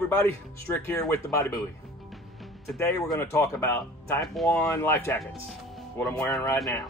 everybody, Strick here with the Body Buoy. Today we're going to talk about Type 1 life jackets, what I'm wearing right now.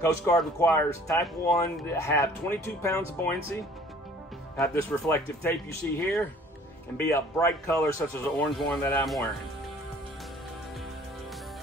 Coast Guard requires Type 1 to have 22 pounds of buoyancy, have this reflective tape you see here, and be a bright color such as the orange one that I'm wearing.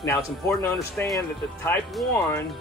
Now it's important to understand that the Type 1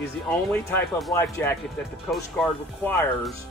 is the only type of life jacket that the Coast Guard requires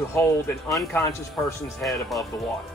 to hold an unconscious person's head above the water.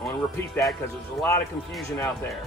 I want to repeat that because there's a lot of confusion out there.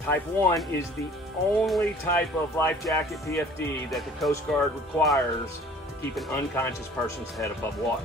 Type 1 is the only type of life jacket PFD that the Coast Guard requires to keep an unconscious person's head above water.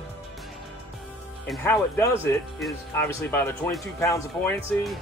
And how it does it is obviously by the 22 pounds of buoyancy,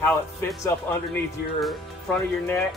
how it fits up underneath your front of your neck,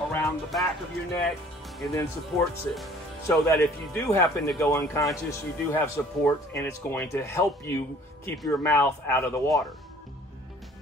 around the back of your neck, and then supports it so that if you do happen to go unconscious, you do have support and it's going to help you keep your mouth out of the water.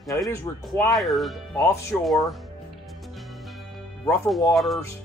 Now, it is required offshore, rougher waters,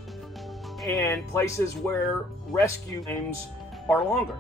and places where rescue times are longer.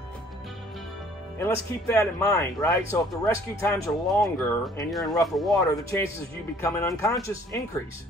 And let's keep that in mind, right? So, if the rescue times are longer and you're in rougher water, the chances of you becoming unconscious increase.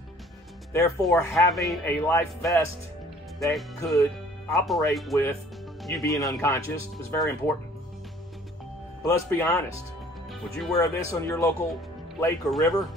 Therefore, having a life vest that could operate with you being unconscious is very important. But let's be honest. Would you wear this on your local lake or river?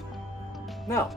No.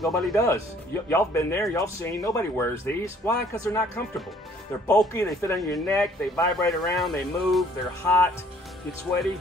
Nobody does. Y- y'all have been there, y'all have seen, nobody wears these. Why? Because they're not comfortable. They're bulky, they fit on your neck, they vibrate around, they move, they're hot, get sweaty.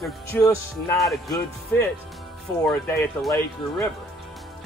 They're just not a good fit for a day at the lake or river.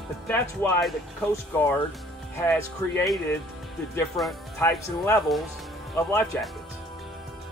But that's why the Coast Guard has created the different types and levels of life jackets.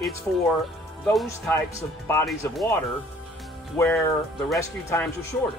It's for those types of bodies of water where the rescue times are shorter.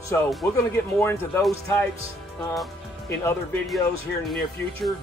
So we're going to get more into those types uh, in other videos here in the near future.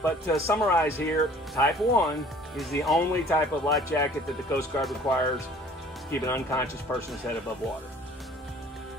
But to summarize here, Type 1 is the only type of life jacket that the Coast Guard requires to keep an unconscious person's head above water.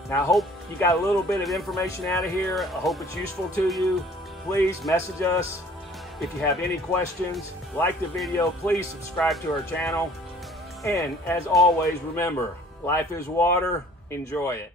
Now I hope you got a little bit of information out of here. I hope it's useful to you please message us. If you have any questions, like the video, please subscribe to our channel. And as always, remember, life is water, enjoy it.